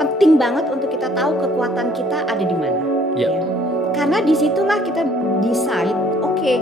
penting banget untuk kita tahu kekuatan kita ada di mana. Ya. Ya. Karena di situlah kita decide, oke,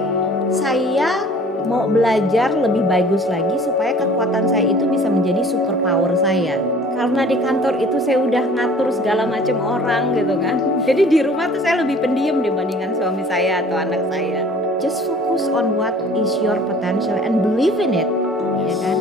saya mau belajar lebih bagus lagi supaya kekuatan saya itu bisa menjadi superpower saya. Karena di kantor itu saya udah ngatur segala macam orang gitu kan. Jadi di rumah tuh saya lebih pendiam dibandingkan suami saya atau anak saya. Just focus on what is your potential and believe in it, ya kan?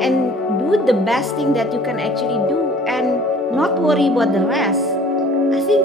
And do the best thing that you can actually do and not worry about the rest. I think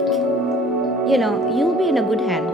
you know you'll be in a good hand.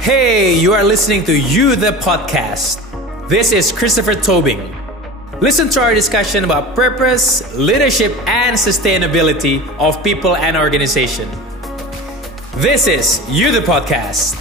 Hey, you are listening to You the Podcast. This is Christopher Tobing. Listen to our discussion about purpose, leadership, and sustainability of people and organization. This is You the Podcast.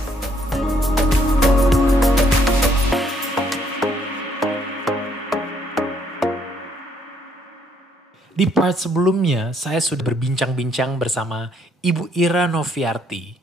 Di part sebelumnya, saya sudah berbincang-bincang bersama Ibu Ira Noviarti,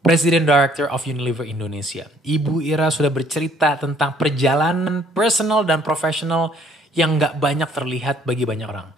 Presiden Director of Unilever Indonesia. Ibu Ira sudah bercerita tentang perjalanan personal dan profesional yang nggak banyak terlihat bagi banyak orang.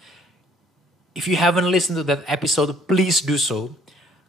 If you haven't listened to that episode, please do so.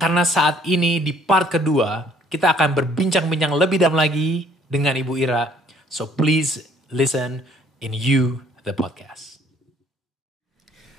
Karena saat ini di part kedua, kita akan berbincang-bincang lebih dalam lagi dengan Ibu Ira. So please listen in You, the podcast.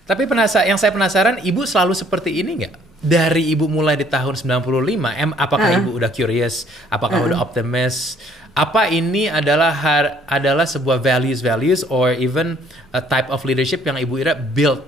Tapi penasa yang saya penasaran, ibu selalu seperti ini nggak? Dari ibu mulai di tahun 95, em, apakah Ah. ibu udah curious? Apakah Ah. udah optimis? Apa ini adalah har- adalah sebuah values values or even a type of leadership yang ibu Ira build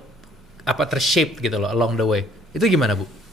apa tershaped gitu loh along the way? Itu gimana bu?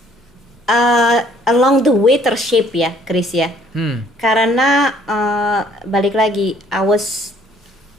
Uh, along the way tershape ya, Chris ya. Hmm. Karena uh, balik lagi, I was,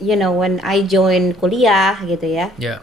you know, when I join kuliah gitu ya, Ya.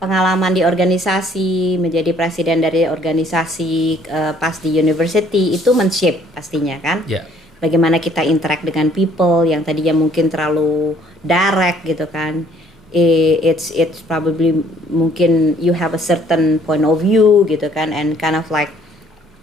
pengalaman di organisasi, menjadi presiden dari organisasi uh, pas di university itu men-shape pastinya kan. Ya. Bagaimana kita interact dengan people yang tadinya mungkin terlalu direct gitu kan. It's it's probably mungkin you have a certain point of view gitu kan and kind of like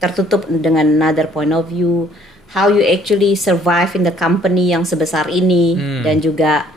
tertutup dengan another point of view. How you actually survive in the company yang sebesar ini Hmm. dan juga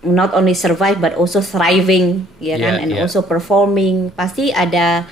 not only survive but also thriving ya kan Yeah, and yeah. also performing pasti ada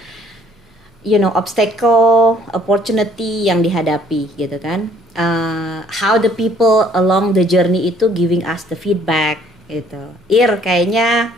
you know obstacle opportunity yang dihadapi gitu kan Uh, how the people along the journey itu giving us the feedback gitu ir kayaknya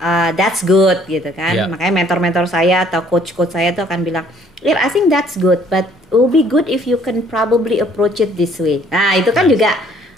uh, that's good gitu kan. Yeah. makanya mentor-mentor saya atau coach-coach saya tuh akan bilang I think that's good but it will be good if you can probably approach it this way. Nah itu kan Nice. juga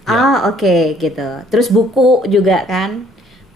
ah oke gitu. Terus buku juga kan.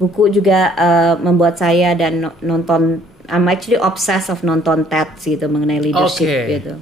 Buku juga uh, membuat saya dan no- nonton I'm actually obsessed of nonton TED gitu mengenai leadership Oke. gitu.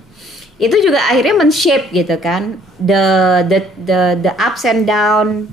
Itu juga akhirnya men-shape gitu kan. The the the the ups and down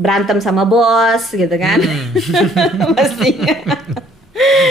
berantem sama bos gitu kan Hmm. pastinya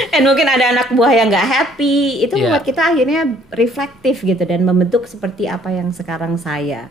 and mungkin ada anak buah yang nggak happy itu Yeah. membuat kita akhirnya reflektif gitu dan membentuk seperti apa yang sekarang saya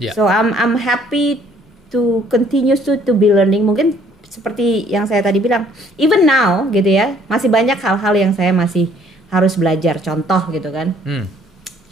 Ya. So I'm I'm happy to continue to to be learning. Mungkin seperti yang saya tadi bilang, even now gitu ya, masih banyak hal-hal yang saya masih harus belajar. Contoh gitu kan. Hmm.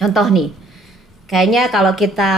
Contoh nih. Kayaknya kalau kita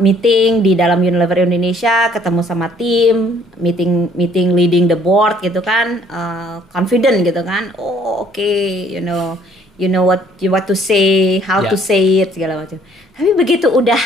meeting di dalam Unilever Indonesia, ketemu sama tim, meeting meeting leading the board gitu kan, uh, confident gitu kan. Oh, oke, you know, you know what you what to say, how to Ya. say it segala macam. Tapi begitu udah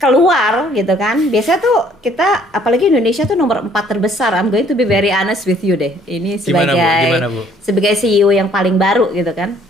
keluar gitu kan biasanya tuh kita apalagi Indonesia tuh nomor 4 terbesar I'm going to be very honest with you deh ini Gimana, Bu? sebagai Gimana, Bu? sebagai CEO yang paling baru gitu kan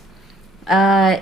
Eh,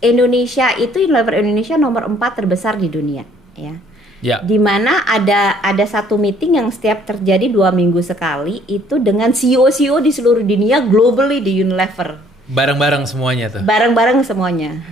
Indonesia itu Unilever Indonesia nomor 4 terbesar di dunia ya Ya. di mana ada ada satu meeting yang setiap terjadi dua minggu sekali itu dengan CEO CEO di seluruh dunia globally di Unilever Bareng-bareng semuanya tuh. bareng-bareng semuanya.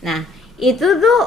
Nah, itu tuh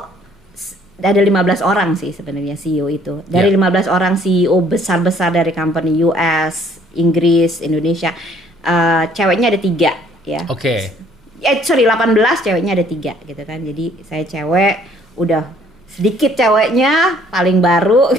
ada 15 orang sih sebenarnya CEO itu. Dari Ya. 15 orang CEO besar-besar dari company US, Inggris, Indonesia, eh, ceweknya ada tiga ya. Oke. Eh sorry 18 ceweknya ada tiga gitu kan. Jadi saya cewek udah sedikit ceweknya paling baru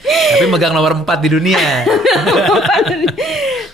Tapi megang nomor 4 di dunia.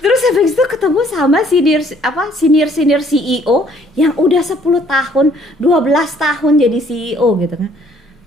Terus habis itu ketemu sama senior apa senior senior CEO yang udah 10 tahun, 12 tahun jadi CEO gitu kan.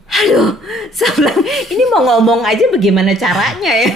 Aduh, saya bilang, ini mau ngomong aja bagaimana caranya ya.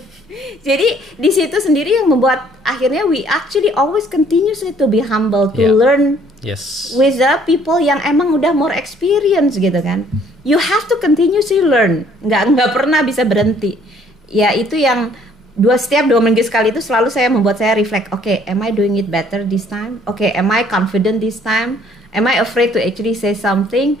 Jadi di situ sendiri yang membuat akhirnya we actually always continuously to be humble to Yeah. learn Yes. with the people yang emang udah more experience gitu kan. You have to continuously learn, nggak nggak pernah bisa berhenti. Ya itu yang dua setiap dua minggu sekali itu selalu saya membuat saya reflect. Oke, am I doing it better this time? Oke, am I confident this time? Am I afraid to actually say something?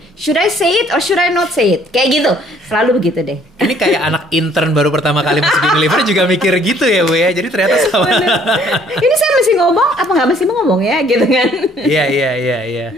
Should I say it or should I not say it? Kayak gitu, selalu begitu deh. Ini kayak anak intern baru pertama kali masuk di Unilever juga mikir gitu ya Bu ya. Jadi ternyata sama. Ini saya masih ngomong apa nggak masih mau ngomong ya gitu kan? Iya iya iya iya.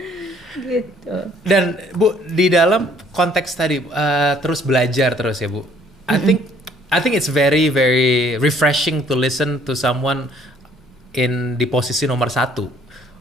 gitu. Dan Bu di dalam konteks tadi eh, terus belajar terus ya Bu. I think I think it's very very refreshing to listen to someone in di posisi nomor satu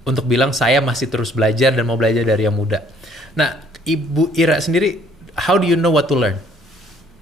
untuk bilang saya masih terus belajar dan mau belajar dari yang muda. Nah Ibu Ira sendiri, how do you know what to learn?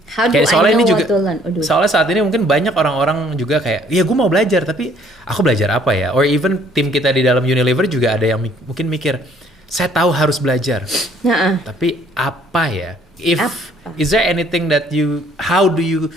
How do Kayak I soalnya know ini juga what to learn? Aduh. soalnya saat ini mungkin banyak orang-orang juga kayak ya gue mau belajar tapi aku belajar apa ya or even tim kita di dalam Unilever juga ada yang mungkin mikir saya tahu harus belajar Nah, tapi apa ya if Apa? is there anything that you how do you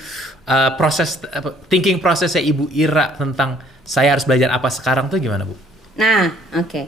uh, proses apa, thinking prosesnya Ibu Ira tentang saya harus belajar apa sekarang tuh gimana Bu? Nah, oke.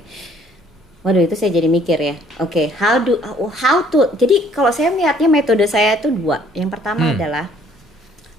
Waduh, itu saya jadi mikir ya. Oke, how do how to Jadi kalau saya melihatnya metode saya itu dua. Yang pertama Hmm. adalah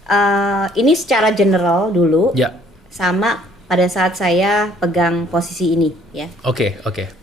eh, ini secara general dulu Ya, sama pada saat saya pegang posisi ini ya. oke oke.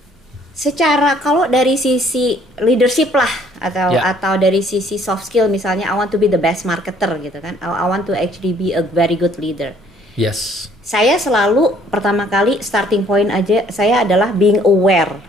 Secara kalau dari sisi leadership lah atau Ya. atau dari sisi soft skill misalnya I want to be the best marketer gitu kan. I, want to actually be a very good leader. Yes. Saya selalu pertama kali starting point aja saya adalah being aware.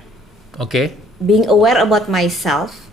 Oke. Being aware about myself.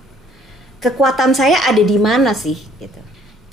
Kekuatan saya ada di mana sih gitu.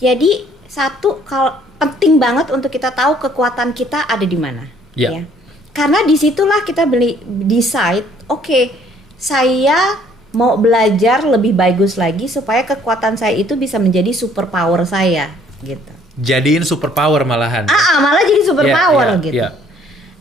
Jadi satu kalau penting banget untuk kita tahu kekuatan kita ada di mana. Ya. Karena di situlah kita beli decide, oke, saya mau belajar lebih bagus lagi supaya kekuatan saya itu bisa menjadi superpower saya gitu. Jadiin superpower malahan. Ah, ah, malah jadi superpower iya, gitu. iya.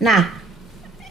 Nah,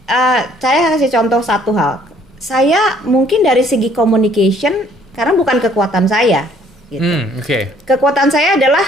eh, saya kasih contoh satu hal. Saya mungkin dari segi communication karena bukan kekuatan saya. Gitu. Hmm, oke. Kekuatan saya adalah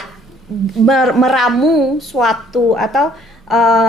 mer- meramu suatu atau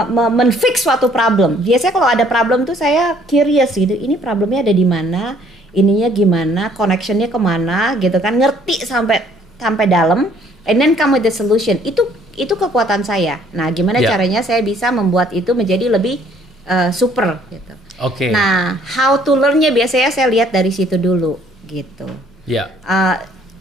me- menfix suatu problem. Biasanya kalau ada problem tuh saya curious gitu. Ini problemnya ada di mana? Ininya gimana? Connectionnya ke mana? Gitu kan? Ngerti sampai sampai dalam. And then come with the solution. Itu itu kekuatan saya. Nah, gimana Ya. caranya saya bisa membuat itu menjadi lebih eh, super gitu. Oke. Nah, how to learn-nya biasanya saya lihat dari situ dulu gitu. Ya. Uh,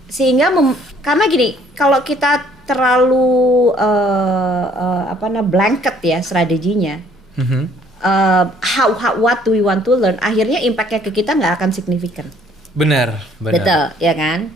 sehingga mem- karena gini kalau kita terlalu uh, uh, apa namanya blanket ya strateginya. Mhm. uh, how, how what do we want to learn? Akhirnya impactnya ke kita nggak akan signifikan. Benar, benar. betul ya kan?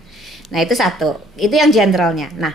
Nah itu satu. Itu yang generalnya. Nah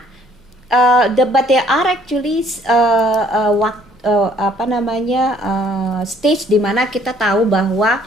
uh, the, but there are actually uh, uh, wak- uh, apa namanya uh, stage di mana kita tahu bahwa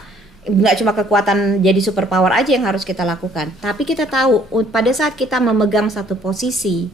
nggak cuma kekuatan jadi superpower aja yang harus kita lakukan, tapi kita tahu pada saat kita memegang satu posisi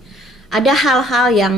ada hal-hal yang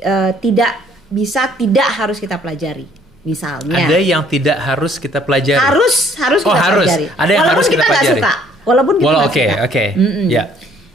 uh, tidak bisa tidak harus kita pelajari, misalnya Ada yang tidak harus kita pelajari. harus harus Oh, kita harus. pelajari, Ada yang walaupun harus kita kita nggak pelajari. suka, walaupun kita Walau nggak oke, suka. oke. Mm-mm. Ya.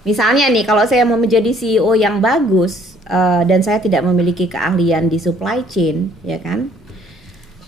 Misalnya nih, kalau saya mau menjadi CEO yang bagus eh, dan saya tidak memiliki keahlian di supply chain, ya kan?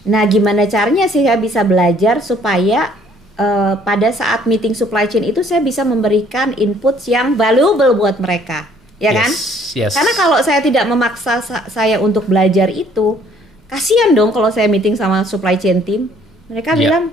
Nah, gimana caranya sih saya bisa belajar supaya eh, pada saat meeting supply chain itu saya bisa memberikan input yang valuable buat mereka, ya kan? Yes, yes. Karena kalau saya tidak memaksa sa- saya untuk belajar itu, kasihan dong kalau saya meeting sama supply chain team. Mereka Ya. bilang,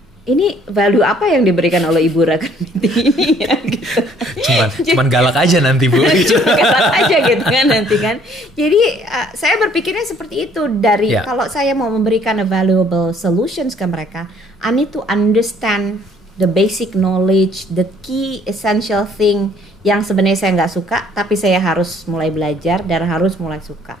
ini value apa yang diberikan oleh Ibu Rakan meeting ini ya gitu. Cuman, cuman galak aja nanti bu. Cuma galak aja gitu kan nanti kan. Jadi uh, saya berpikirnya seperti itu dari Ya. kalau saya mau memberikan a valuable solutions ke mereka, I need to understand the basic knowledge, the key essential thing yang sebenarnya saya nggak suka, tapi saya harus mulai belajar dan harus mulai suka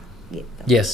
gitu. Yes.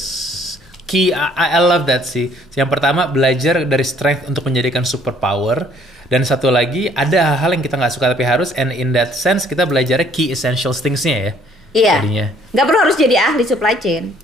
Key, I, I love that sih. Yang pertama belajar dari strength untuk menjadikan superpower. Dan satu lagi ada hal-hal yang kita nggak suka tapi harus. And in that sense kita belajar key essential things-nya ya. Iya. Jadinya. Nggak perlu harus jadi ahli supply chain.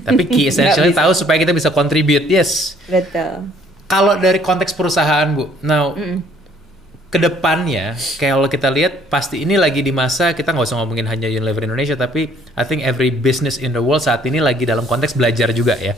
Tapi key essentially bisa. tahu supaya kita bisa contribute. Yes. Betul. Kalau dari konteks perusahaan, Bu. Now, ke depannya, kalau kita lihat pasti ini lagi di masa kita nggak usah ngomongin hanya Unilever Indonesia, tapi I think every business in the world saat ini lagi dalam konteks belajar juga ya.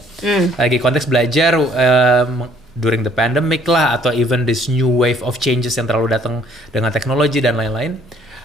Lagi konteks belajar um, during the pandemic lah, atau even this new wave of changes yang terlalu datang dengan teknologi dan lain-lain.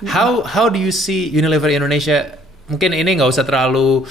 How how do you see Unilever Indonesia? Mungkin ini nggak usah terlalu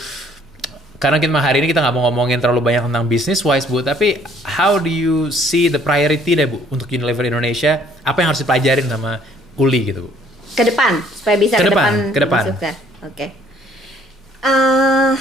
karena kita hari ini kita nggak mau ngomongin terlalu banyak tentang bisnis wise bu, tapi how do you see the priority deh bu untuk Unilever Indonesia? Apa yang harus dipelajarin sama Uli gitu bu? Ke depan supaya bisa Ke depan, ke depan. Oke. Eh,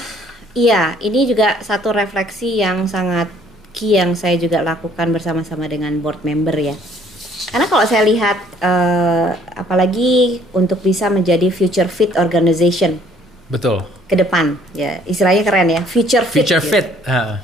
iya, ini juga satu refleksi yang sangat key yang saya juga lakukan bersama-sama dengan board member ya. Karena kalau saya lihat, eh, apalagi untuk bisa menjadi future fit organization Betul. ke depan, ya istilahnya keren ya, future fit. Future gitu. fit.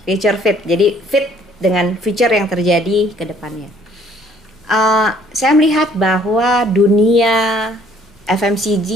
Future fit jadi fit dengan future yang terjadi ke depannya Eh, saya melihat bahwa dunia FMCG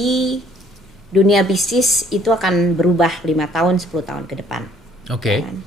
dunia bisnis itu akan berubah lima tahun 10 tahun ke depan Oke. kan?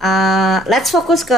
Eh, let's fokus ke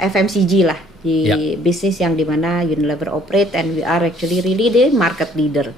FMCG lah di Ya. bisnis yang di mana Unilever operate and we are actually really the market leader.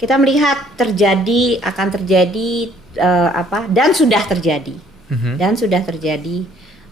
Kita melihat terjadi akan terjadi eh, apa dan sudah terjadi Mhm. dan sudah terjadi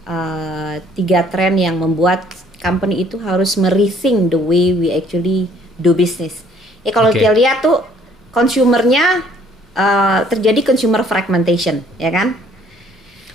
eh, tiga tren yang membuat company itu harus merethink the way we actually do business. Ya kalau Oke. kita lihat tuh consumernya eh, terjadi consumer fragmentation, ya kan?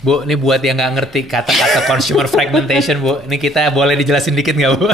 Bu, ini buat yang nggak ngerti kata-kata consumer fragmentation, Bu. Ini kita boleh dijelasin dikit nggak, Bu?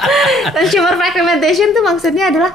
Consumer fragmentation tuh maksudnya adalah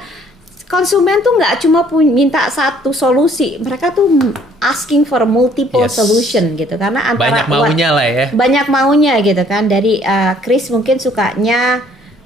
konsumen tuh nggak cuma minta satu solusi, mereka tuh asking for multiple Yes. solution gitu karena antara Banyak maunya lah ya. banyak maunya gitu kan dari uh, Chris mungkin sukanya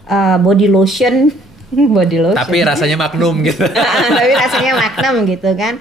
uh, body lotion, body lotion. Tapi rasanya magnum gitu. tapi rasanya magnum gitu kan.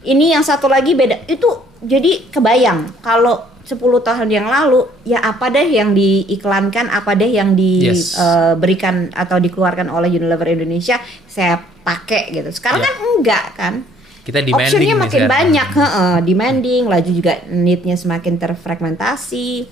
Ini yang satu lagi beda itu jadi kebayang kalau 10 tahun yang lalu ya apa deh yang diiklankan, apa deh yang Yes. diberikan atau dikeluarkan oleh Unilever Indonesia saya pakai gitu. Sekarang Ya. kan enggak kan. Kita demanding Optionnya makin sekarang. banyak, heeh, demanding, laju juga neednya semakin terfragmentasi.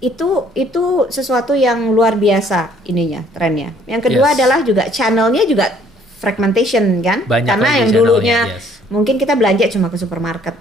Itu itu sesuatu yang luar biasa ininya trennya. Yang kedua Yes. adalah juga channelnya juga fragmentation kan, Banyak karena yang dulunya yes. mungkin kita belanja cuma ke supermarket.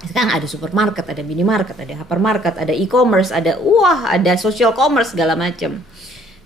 Sekarang ada supermarket, ada minimarket, ada hypermarket, ada e-commerce, ada wah, ada social commerce segala macam.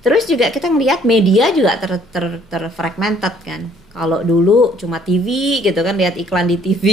Terus juga kita ngelihat media juga ter, ter, terfragmented kan. Kalau dulu cuma TV gitu kan lihat iklan di TV.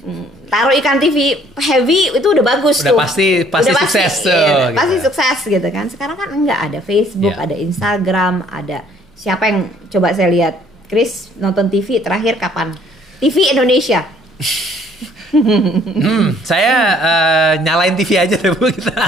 Hmm, Taruh ikan TV heavy itu udah bagus Udah tuh. pasti- pasti sukses tuh, iya, gitu. Pasti sukses gitu kan. Sekarang kan enggak ada Facebook, Iya. ada Instagram, ada siapa yang coba saya lihat Chris nonton TV terakhir kapan? TV Indonesia. Hmm, saya eh, nyalain TV aja deh bu kita.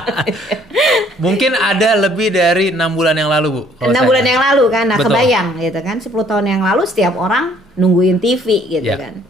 Mungkin ada lebih dari enam bulan yang lalu bu. enam bulan yang lalu kan nah Betul. kebayang gitu kan 10 tahun yang lalu setiap orang nungguin TV gitu Ya. kan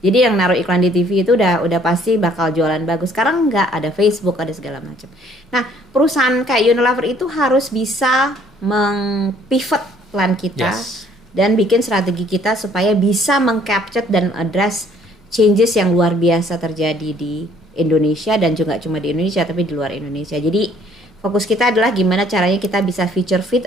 jadi yang naruh iklan di TV itu udah udah pasti bakal jualan bagus sekarang nggak ada Facebook ada segala macam nah perusahaan kayak Unilever itu harus bisa mengpivot plan kita Yes. dan bikin strategi kita supaya bisa mengcapture dan address changes yang luar biasa terjadi di Indonesia dan juga cuma di Indonesia tapi di luar Indonesia. Jadi fokus kita adalah gimana caranya kita bisa future fit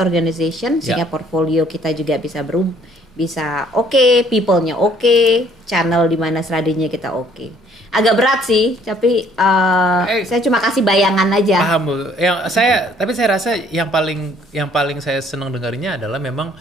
organization sehingga Ya. portfolio kita juga bisa berubah bisa oke, people-nya oke, channel di mana strateginya kita oke. Agak berat sih, tapi uh, Eh, saya cuma kasih bayangan aja. Paham bu. Yang saya tapi saya rasa yang paling yang paling saya senang dengarnya adalah memang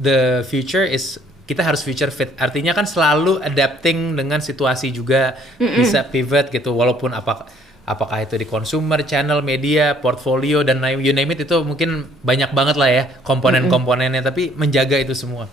the future is kita harus future fit. Artinya kan selalu adapting dengan situasi juga bisa pivot gitu walaupun apa apakah itu di consumer, channel, media, portfolio dan you name it itu mungkin banyak banget lah ya komponen-komponennya tapi menjaga itu semua.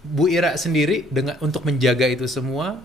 Bu Ira sendiri dengan untuk menjaga itu semua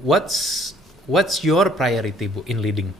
what's what's your priority Bu in leading?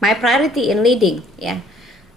My priority in leading, ya.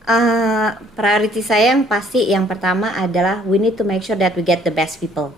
Eh, priority saya yang pasti yang pertama adalah we need to make sure that we get the best people.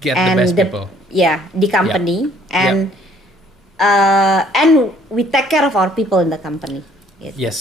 Get the best people. Ya, di company Yeah. and uh, and we take care of our people in the company. gitu. Yes.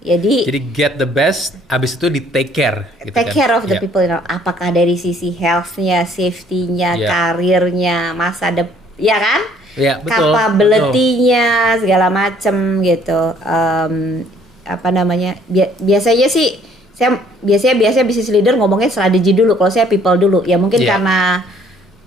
Jadi, Jadi get the best, abis itu di take care. Gitu take kan. care of the Yeah. people. You know, apakah dari sisi health-nya, safety-nya, Yeah. karirnya, masa depan, ya kan? Ya, betul, capability-nya segala macem gitu. Em, apa namanya? Bia- biasanya sih saya biasanya biasanya business leader ngomongnya strategi dulu. Kalau saya people dulu. Ya mungkin Iya. karena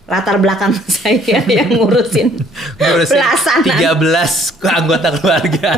latar belakang saya yang ngurusin, Ngurusin pelaksanaan 13 ke anggota keluarga.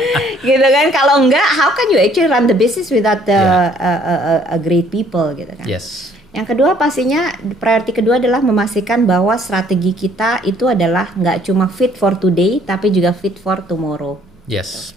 gitu kan kalau enggak how can you actually run the business without the Yeah. uh, uh, uh, a great people gitu kan yes. yang kedua pastinya priority kedua adalah memastikan bahwa strategi kita itu adalah nggak cuma fit for today tapi juga fit for tomorrow Yes.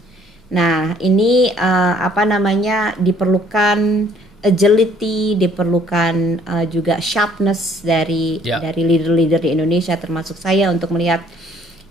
nah ini uh, apa namanya diperlukan agility diperlukan uh, juga sharpness dari Ya. dari leader-leader di Indonesia termasuk saya untuk melihat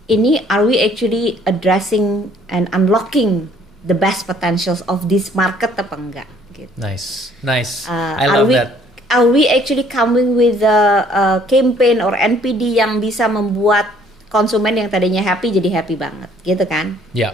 ini are we actually addressing and unlocking the best potentials of this market apa enggak gitu. Nice. Nice. Uh, I love we, that. Are we actually coming with a, a campaign or NPD yang bisa membuat konsumen yang tadinya happy jadi happy banget, gitu kan? Ya.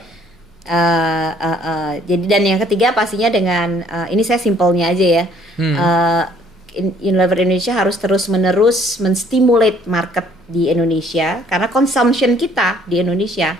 Uh, uh, uh, jadi dan yang ketiga pastinya dengan uh, ini saya simpelnya aja ya. Hmm. Uh, Unilever Indonesia harus terus menerus menstimulate market di Indonesia karena consumption kita di Indonesia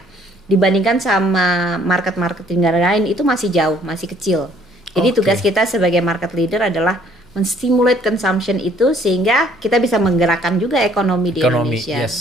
dibandingkan sama market-market di negara lain itu masih jauh, masih kecil. Jadi Oke. tugas kita sebagai market leader adalah menstimulate consumption itu sehingga kita bisa menggerakkan juga ekonomi di Ekonomi. Indonesia. Yes.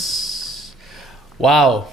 Wow.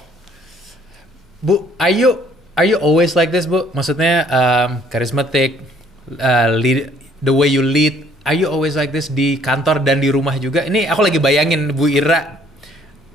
Bu, are you are you always like this, Bu? Maksudnya um, charismatic, uh, lead, the way you lead. Are you always like this di kantor dan di rumah juga? Ini aku lagi bayangin Bu Ira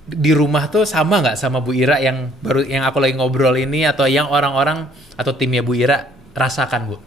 di rumah tuh sama nggak sama Bu Ira yang baru yang aku lagi ngobrol ini atau yang orang-orang atau timnya Bu Ira rasakan Bu?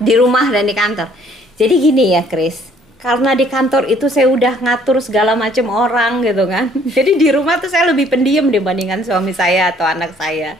di rumah dan di kantor. Jadi gini ya, Chris. Karena di kantor itu saya udah ngatur segala macam orang gitu kan. Jadi di rumah tuh saya lebih pendiam dibandingkan suami saya atau anak saya.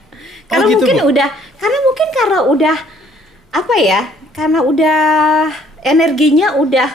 Karena gitu, mungkin Bu? udah karena mungkin karena udah apa ya? Karena udah energinya udah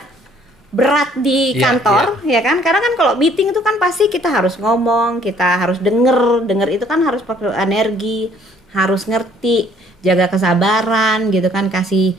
berat di Iya, kantor ya kan karena kan kalau meeting itu kan pasti kita harus ngomong kita harus denger denger itu kan harus pakai energi harus ngerti jaga kesabaran gitu kan kasih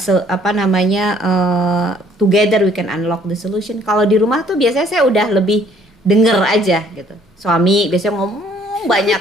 se- apa namanya eh, together we can unlock the solution kalau di rumah tuh biasanya saya udah lebih denger aja gitu suami biasanya ngomong banyak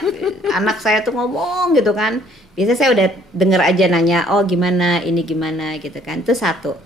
anak saya tuh ngomong gitu kan biasanya saya udah denger aja nanya oh gimana ini gimana gitu kan itu satu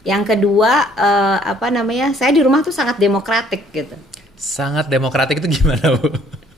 yang kedua eh, apa namanya? Saya di rumah tuh sangat demokratik gitu. Sangat demokratik itu gimana Bu?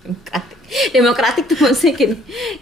Demokratik, demokratik tuh maksudnya gini,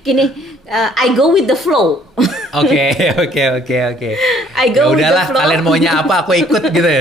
gini eh, I go with the flow. Oke, oke, oke, oke. I Ya go with the flow. kalian maunya apa aku ikut gitu ya.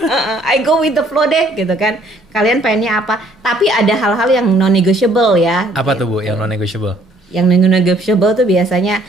I go with the flow deh gitu kan. Kalian pengennya apa? Tapi ada hal-hal yang non negotiable ya. Apa tuh Bu gitu. yang non negotiable? Yang non negotiable tuh biasanya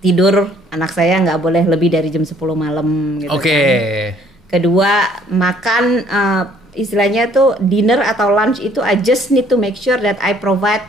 tidur anak saya nggak boleh lebih dari jam 10 malam gitu Oke. kan. Kedua, makan eh, istilahnya tuh dinner atau lunch itu I just need to make sure that I provide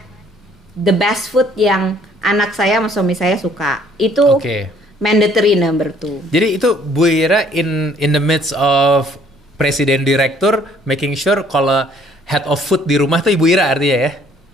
the best food yang anak saya sama suami saya suka. Itu Oke. mandatory number two. Jadi itu Bu Ira in in the midst of presiden direktur making sure kalau head of food di rumah tuh Ibu Ira artinya ya.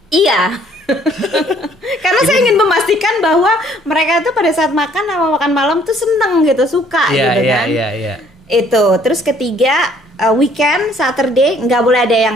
Iya. Karena saya ingin memastikan bahwa mereka itu pada saat makan sama makan malam tuh seneng gitu, suka Iya, gitu iya, kan. iya, iya. Itu. Terus ketiga, uh, weekend Saturday nggak boleh ada yang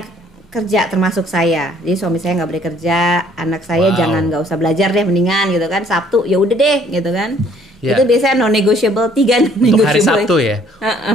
kerja termasuk saya. Jadi suami saya nggak boleh kerja, anak saya Wow. jangan nggak usah belajar deh mendingan gitu kan. Sabtu ya udah deh gitu kan. Ya. Itu biasanya non negotiable tiga non Untuk hari negotiable. Sabtu ya.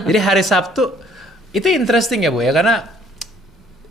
Jadi hari Sabtu itu interesting ya Bu ya karena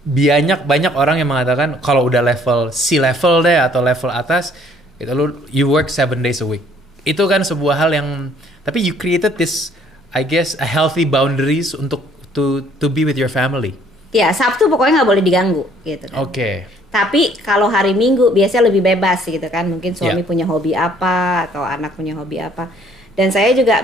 banyak banyak orang yang mengatakan kalau udah level C level deh atau level atas itu lu you work seven days a week. Itu kan sebuah hal yang tapi you created this I guess a healthy boundaries untuk to to be with your family. Ya Sabtu pokoknya nggak boleh diganggu gitu kan. Oke. Tapi kalau hari Minggu biasanya lebih bebas gitu kan. Mungkin suami Ya. punya hobi apa atau anak punya hobi apa. Dan saya juga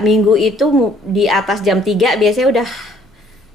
Minggu itu di atas jam 3 biasanya udah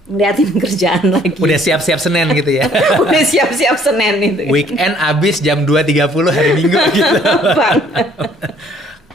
ngeliatin kerjaan lagi. Udah siap-siap Senin gitu ya. udah siap-siap Senin itu. Weekend abis jam 2.30 hari Minggu gitu.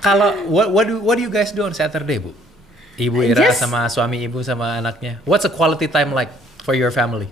Kalau what what do what do you guys do on Saturday, Bu? Ibu Ira Just- sama suami ibu sama anaknya. What's a quality time like for your family?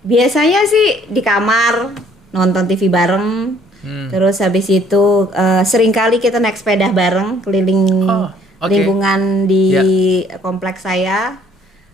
Biasanya sih di kamar nonton TV bareng. Hmm. Terus habis itu eh, sering kali kita naik sepeda bareng keliling Oh, oke. lingkungan di Ya. kompleks saya.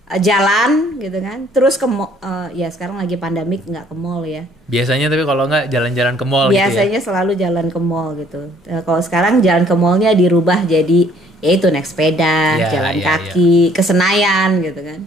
Uh, jalan gitu kan terus ke mall uh, ya sekarang lagi pandemik nggak ke mall ya Biasanya tapi kalau nggak jalan-jalan ke mall gitu ya. biasanya selalu jalan ke mall gitu Uh, kalau sekarang jalan ke mallnya dirubah jadi ya itu naik sepeda Ya, jalan ya, kaki ke Senayan gitu kan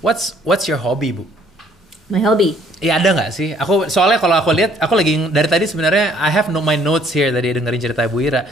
What's what's your hobby, Bu? my hobby Iya ada nggak sih? Aku soalnya kalau aku lihat, aku lagi dari tadi sebenarnya I have no my notes here tadi dengerin cerita Ibu Ira.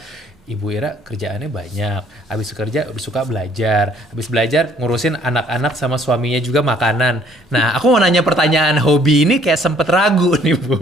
Ibu Ira kerjaannya banyak, habis kerja suka belajar, habis belajar ngurusin anak-anak sama suaminya juga makanan. Nah, aku mau nanya pertanyaan hobi ini kayak sempet ragu nih Bu.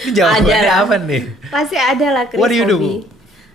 ini jawabannya apa nih? Pasti ada lah Chris What do you do, hobi.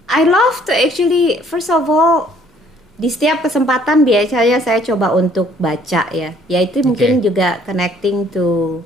I love to actually first of all di setiap kesempatan biasanya saya coba untuk baca ya. Ya itu mungkin juga connecting to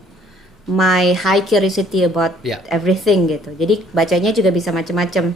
my high curiosity about Ya. everything gitu. Jadi bacanya juga bisa macam-macam.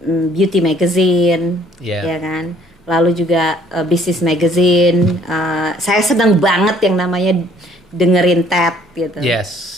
Mm, Beauty magazine, Ya. ya kan. Lalu juga uh, business magazine. Uh, saya senang banget yang namanya dengerin TED gitu. Yes.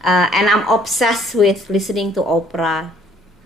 Uh, and I'm obsessed with listening to opera.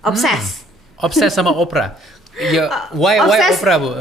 Obsessed. Obses sama opera. Ya, why why Obses- opera, Bu?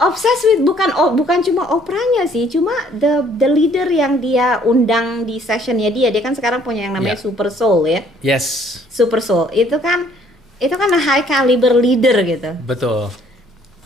Obsessed with bukan oh, bukan cuma operanya sih, cuma the the leader yang dia undang di sessionnya dia. Dia kan sekarang punya yang namanya Ya. Super Soul ya. Yes, Super Soul itu kan itu kan a high caliber leader gitu. betul.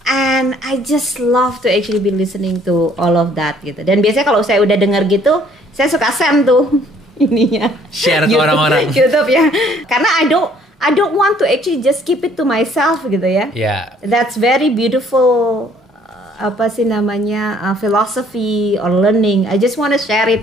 And I just love to actually be listening to all of that gitu. Dan biasanya kalau saya udah denger gitu, saya suka send tuh ininya. Share ke orang-orang. YouTube ya. Karena I don't I don't want to actually just keep it to myself gitu ya. Ya, That's very beautiful uh, apa sih namanya uh, philosophy or learning. I just want to share it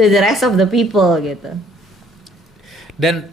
to the rest of the people gitu. Dan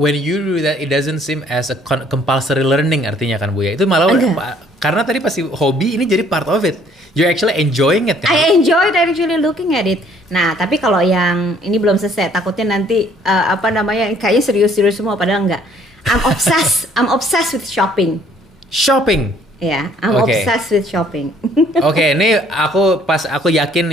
when you do that, it doesn't seem as a compulsory learning artinya kan Bu ya. Itu malah pa- karena tadi pasti hobi ini jadi part of it. You're actually enjoying it kan? I enjoyed actually looking at it. Nah, tapi kalau yang ini belum selesai, takutnya nanti uh, apa namanya kayaknya serius-serius semua padahal enggak. I'm obsessed. I'm obsessed with shopping. Shopping. Ya, I'm Oke. obsessed with shopping. Oke, ini aku pas aku yakin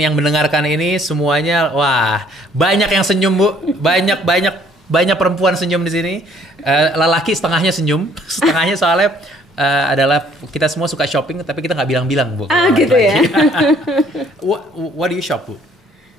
yang mendengarkan ini semuanya wah banyak yang senyum bu, banyak banyak perempuan senyum di sini. Eh, lelaki setengahnya senyum, setengahnya soalnya eh, adalah kita semua suka shopping tapi kita nggak bilang-bilang bu. Ah, gitu ya. what, what do you shop bu?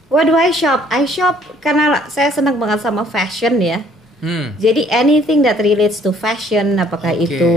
What do I shop? I shop karena saya senang banget sama fashion ya. Hmm. Jadi anything that relates to fashion, apakah Oke. itu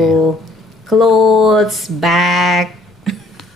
clothes, bag.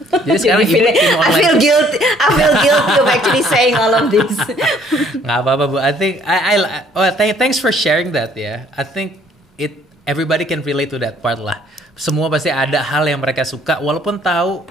Jadi sekarang ibu tim I online. feel guilty. I feel guilty of actually saying all of this. nggak apa-apa bu. I think I, I oh, th- thanks for sharing that ya. I think it everybody can relate to that part lah. Semua pasti ada hal yang mereka suka walaupun tahu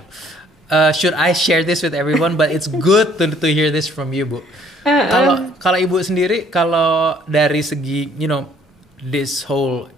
uh, should I share this with everyone but it's good to to hear this from you bu. Kalau kalau ibu sendiri kalau dari segi you know this whole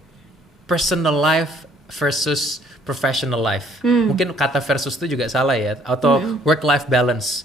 personal life versus professional life. Mungkin kata versus itu juga salah ya atau work life balance.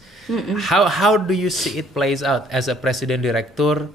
How how do you see it plays out as a president director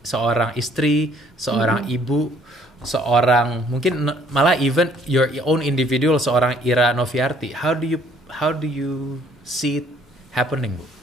seorang istri, seorang ibu, seorang mungkin malah even your own individual seorang Ira Noviarti. How do you how do you see it happening, Bu?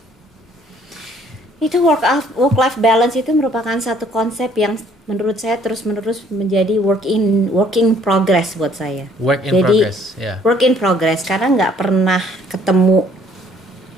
Itu work work life balance itu merupakan satu konsep yang menurut saya terus menerus menjadi work in working progress buat saya. Work in Jadi, progress, ya. Work in progress karena nggak pernah ketemu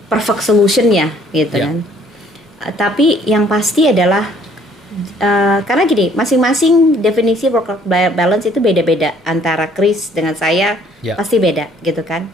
perfect solutionnya gitu Ya. kan. Uh, tapi yang pasti adalah uh, karena gini masing-masing definisi work life ba- balance itu beda-beda antara Chris dengan saya Ya. pasti beda gitu kan.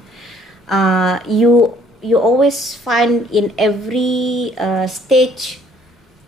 Uh, you you always find in every uh, stage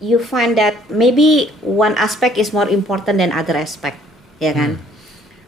you find that maybe one aspect is more important than other aspect ya kan?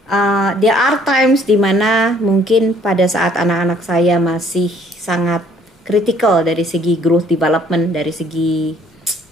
Uh, there are times di mana mungkin pada saat anak-anak saya masih sangat critical dari segi growth development dari segi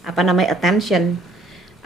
apa namanya attention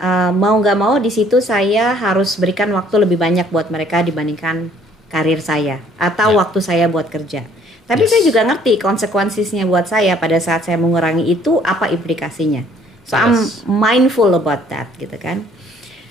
Uh, mau nggak mau di situ saya harus berikan waktu lebih banyak buat mereka dibandingkan karir saya atau Ya. waktu saya buat kerja tapi Yes. saya juga ngerti konsekuensinya buat saya pada saat saya mengurangi itu apa implikasinya so I'm Yes. mindful about that gitu kan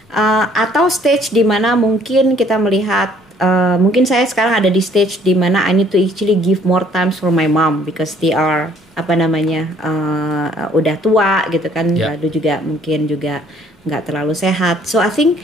Uh, atau stage di mana mungkin kita melihat uh, mungkin saya sekarang ada di stage di mana I need to actually give more times for my mom because they are apa namanya uh, udah tua gitu kan Yeah. lalu juga mungkin juga nggak terlalu sehat so I think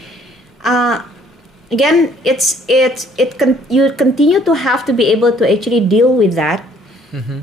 uh, again it's it's it con- you continue to have to be able to actually deal with that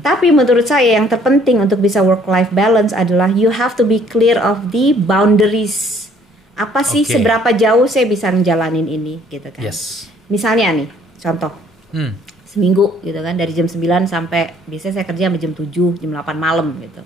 Tapi menurut saya yang terpenting untuk bisa work life balance adalah you have to be clear of the boundaries. Apa sih Oke. seberapa jauh saya bisa ngejalanin ini gitu kan. Yes. Misalnya nih, contoh Hmm. seminggu gitu kan dari jam 9 sampai biasanya saya kerja sampai jam 7, jam 8 malam gitu.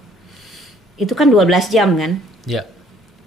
Itu kan 12 jam kan? Ya.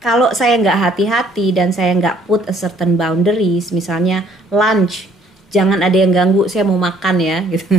Kalau saya nggak hati-hati dan saya nggak put a certain boundaries, misalnya lunch, jangan ada yang ganggu, saya mau makan ya gitu.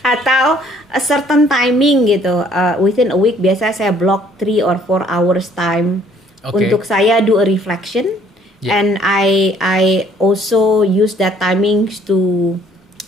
Atau a certain timing gitu, uh, within a week biasa saya block 3 or 4 hours time Oke. untuk saya do a reflection Yeah. and I I also use that timing to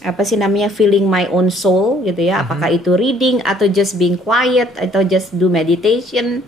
apa sih namanya feeling my own soul gitu ya apakah itu reading atau just being quiet atau just do meditation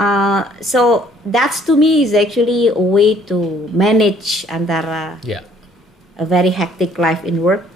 Uh, so that's to me is actually a way to manage antara Ya. a very hectic life in work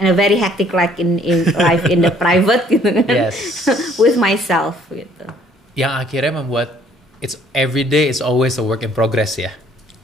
and a very hectic life in in life in the private gitu kan Yes. with myself gitu Yang akhirnya membuat it's every day is always a work in progress ya.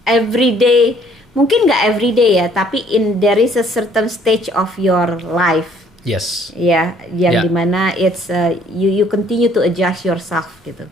every day mungkin nggak every day ya tapi in there is a certain stage of your life Yes. ya yang Ya. di mana it's uh, you you continue to adjust yourself gitu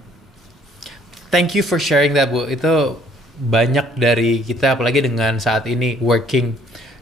Thank you for sharing that Bu. Itu banyak dari kita apalagi dengan saat ini working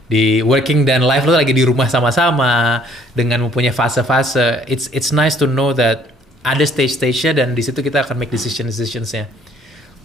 di working dan life lo lagi di rumah sama-sama dengan mempunyai fase-fase. It's it's nice to know that ada stage-stage-nya dan di situ kita akan make decision-decisions-nya.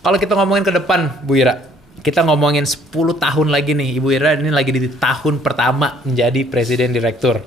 Kalau kita ngomongin ke depan, Bu Ira, kita ngomongin 10 tahun lagi nih, Ibu Ira ini lagi di tahun pertama menjadi presiden direktur.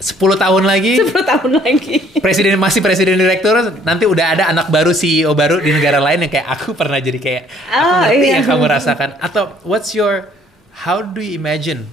10 tahun lagi 10 tahun lagi presiden masih presiden direktur nanti udah ada anak baru CEO baru di negara lain yang kayak aku pernah jadi kayak aku Oh, ngerti iya. yang kamu rasakan atau what's your how do you imagine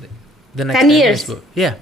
the next 10 10 years. Bu? Yeah.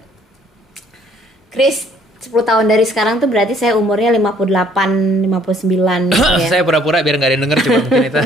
Chris 10 tahun dari sekarang tuh berarti saya umurnya 58 59 gitu ya. saya pura-pura biar nggak ada yang denger coba mungkin itu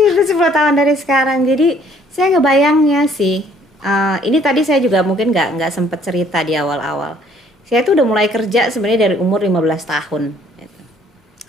itu 10 tahun dari sekarang. Jadi saya ngebayangnya sih. Eh, ini tadi saya juga mungkin nggak nggak sempet cerita di awal-awal. Saya tuh udah mulai kerja sebenarnya dari umur 15 tahun. gitu.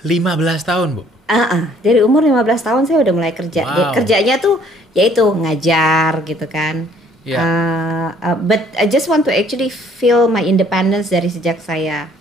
15 tahun bu Ah, ah, dari umur 15 tahun saya udah mulai kerja. Wow. Kerjanya tuh yaitu ngajar gitu kan. Iya. Uh, uh, but I just want to actually feel my independence dari sejak saya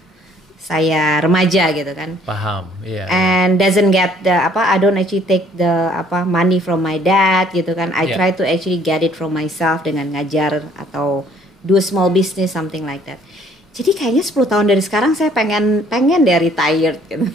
saya remaja gitu kan. paham iya and doesn't get the apa I don't actually take the apa money from my dad gitu kan I Yeah. try to actually get it from myself dengan ngajar atau do a small business something like that jadi kayaknya 10 tahun dari sekarang saya pengen pengen deh retired gitu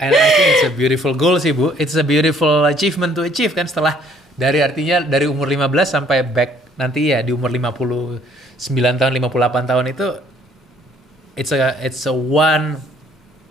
And I think it's a beautiful goal sih Bu. It's a beautiful achievement to achieve kan setelah dari artinya dari umur 15 sampai back nanti ya di umur 59 tahun 58 tahun itu it's a it's a one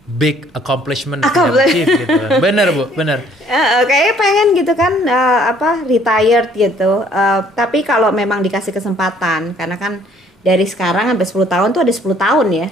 big accomplishment Accomplish- gitu. Bener Bu, bener. Eh, kayaknya pengen gitu kan eh, apa retired gitu Eh, tapi kalau memang dikasih kesempatan karena kan dari sekarang sampai 10 tahun tuh ada 10 tahun ya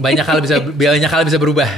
banyak hal bisa banyak hal bisa berubah.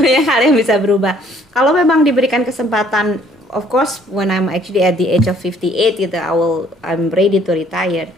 banyak hal yang bisa berubah. Kalau memang diberikan kesempatan, of course, when I'm actually at the age of 58 gitu, I will, I'm ready to retire.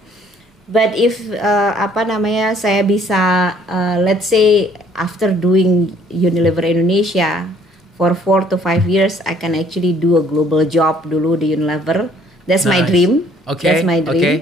But if uh, apa namanya saya bisa, uh, let's say after doing Unilever Indonesia for four to five years, I can actually do a global job dulu di Unilever. That's my Nice. dream. Okay. That's my dream. Okay.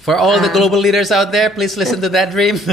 For all the Ah. global leaders out there, please listen to that dream.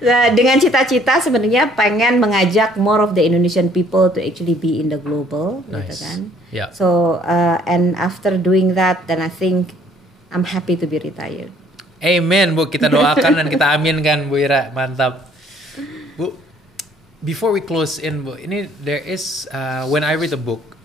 Nah, dengan cita-cita sebenarnya pengen mengajak more of the Indonesian people to actually be in the global, gitu Nice. kan. Yeah. So uh, and after doing that, then I think I'm happy to be retired. Amen Bu, kita doakan dan kita aminkan Bu Ira, mantap. Bu, before we close in Bu, ini there is uh, when I read a book,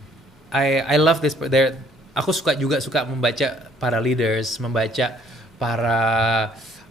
I I love this. There, aku suka juga suka membaca para leaders, membaca para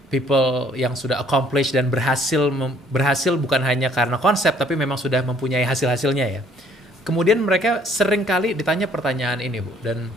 people yang sudah accomplish dan berhasil mem- berhasil bukan hanya karena konsep tapi memang sudah mempunyai hasil-hasilnya ya. Kemudian mereka sering kali ditanya pertanyaan ini Bu dan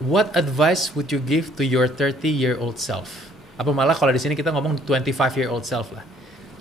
What advice would you give to your 30 year old self? Apa malah kalau di sini kita ngomong 25 year old self lah.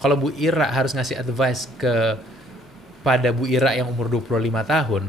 Kalau Bu Ira harus ngasih advice ke pada Bu Ira yang umur 25 tahun,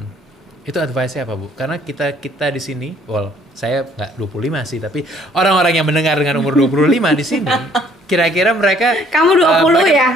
itu advice-nya apa Bu? Karena kita kita di sini, well, saya nggak 25 sih, tapi orang-orang yang mendengar dengan umur 25 di sini, kira-kira mereka Kamu 20 uh, mereka- ya?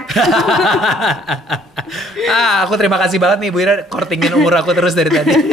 ah, aku terima kasih banget nih Bu Ira kortingin umur aku terus dari tadi.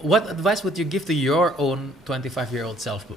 what advice would you give to your own 25 year old self, Bu?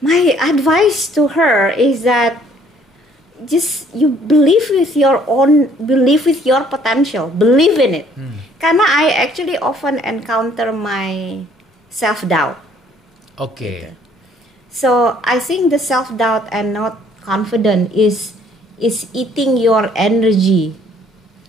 My advice to her is that just you believe with your own believe with your potential. Believe in it. Hmm. Karena I actually often encounter my self doubt Oke. so I think the self doubt and not confident is is eating your energy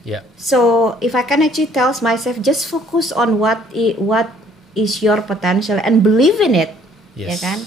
Ya. so if I can actually tell myself just focus on what i- what is your potential and believe in it ya Yes. kan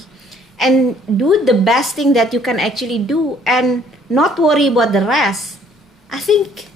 and do the best thing that you can actually do and not worry about the rest I think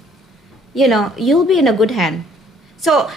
you know you'll be in a good hand so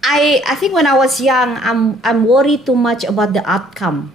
I I think when I was young I'm I'm worried too much about the outcome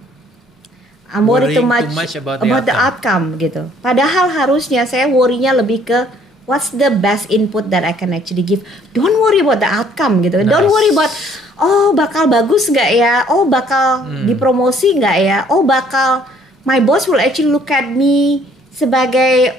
I'm worried too much, too much about the outcome. gitu padahal harusnya saya worry-nya lebih ke what's the best input that I can actually give? Don't worry about the outcome gitu. Don't Nice. worry about oh bakal bagus nggak ya? Oh bakal Hmm. dipromosi nggak ya? Oh bakal my boss will actually look at me sebagai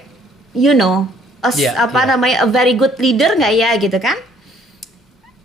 you know a Yeah, apa yeah. namanya a very good leader nggak ya? Gitu kan?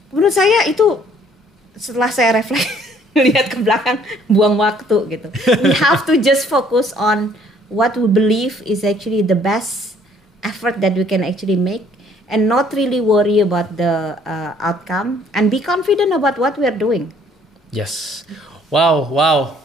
Menurut saya itu setelah saya refleks lihat ke belakang buang waktu gitu. We have to just focus on what we believe is actually the best effort that we can actually make and not really worry about the uh, outcome and be confident about what we are doing Yes. Wow, wow.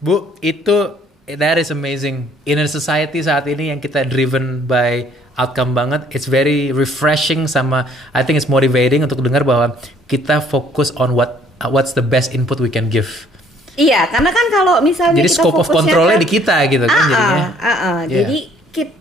Bu, itu that is amazing. In a society saat ini yang kita driven by outcome banget, it's very refreshing sama I think it's motivating untuk dengar bahwa kita fokus on what what's the best input we can give. Iya, karena kan kalau misalnya Jadi kita scope of controlnya ke- di kita gitu kan Ah, jadinya. ah, ah. Yeah. Jadi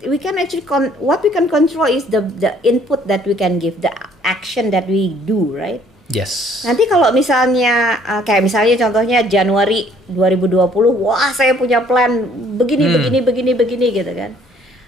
we can actually con- what we can control is the the input that we can give, the action that we do, right? Yes. Nanti kalau misalnya uh, kayak misalnya contohnya Januari 2020, wah saya punya plan begini Hmm. begini begini begini gitu kan.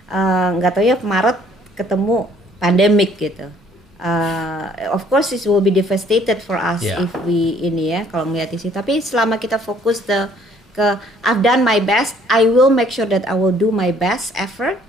Uh, nggak tahu ya Maret ketemu pandemik gitu. Uh, of course it will be devastated for us Yeah. if we ini ya kalau melihat isi. Tapi selama kita fokus the ke I've done my best, I will make sure that I will do my best effort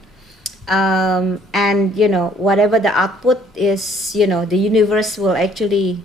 um, and you know whatever the output is you know the universe will actually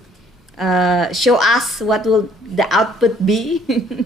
uh, show us what will the output be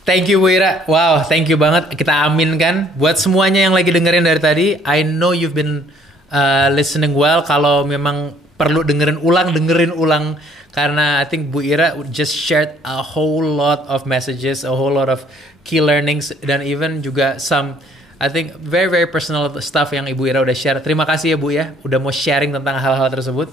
Thank you Bu Ira. Wow, thank you banget. Kita aminkan buat semuanya yang lagi dengerin dari tadi. I know you've been uh, listening well. Kalau memang perlu dengerin ulang, dengerin ulang karena I think Bu Ira just shared a whole lot of messages, a whole lot of key learnings dan even juga some I think very very personal stuff yang Ibu Ira udah share. Terima kasih ya Bu ya, udah mau sharing tentang hal-hal tersebut.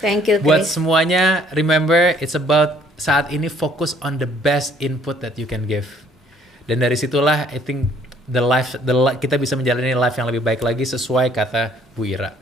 thank you Buat Chris semuanya, remember it's about saat ini fokus on the best input that you can give. Dan dari situlah I think the life the kita bisa menjalani life yang lebih baik lagi sesuai kata Bu Ira.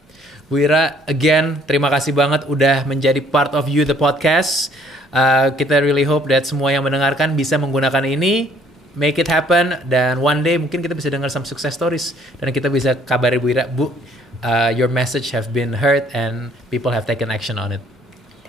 Bu Ira, again terima kasih banget udah menjadi part of you the podcast. Uh, kita really hope that semua yang mendengarkan bisa menggunakan ini make it happen dan one day mungkin kita bisa dengar some success stories dan kita bisa kabari Bu Ira, Bu, uh, your message have been heard and people have taken action on it.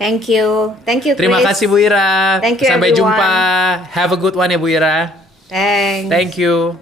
thank you thank you Terima Chris. kasih Bu Ira. Thank you, Sampai everyone. jumpa. Have a good one ya Bu Ira. thanks Thank you.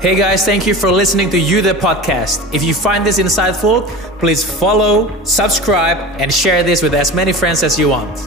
Hey guys, thank you for listening to You the Podcast. If you find this insightful, please follow, subscribe, and share this with as many friends as you want.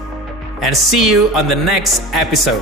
And see you on the next episode.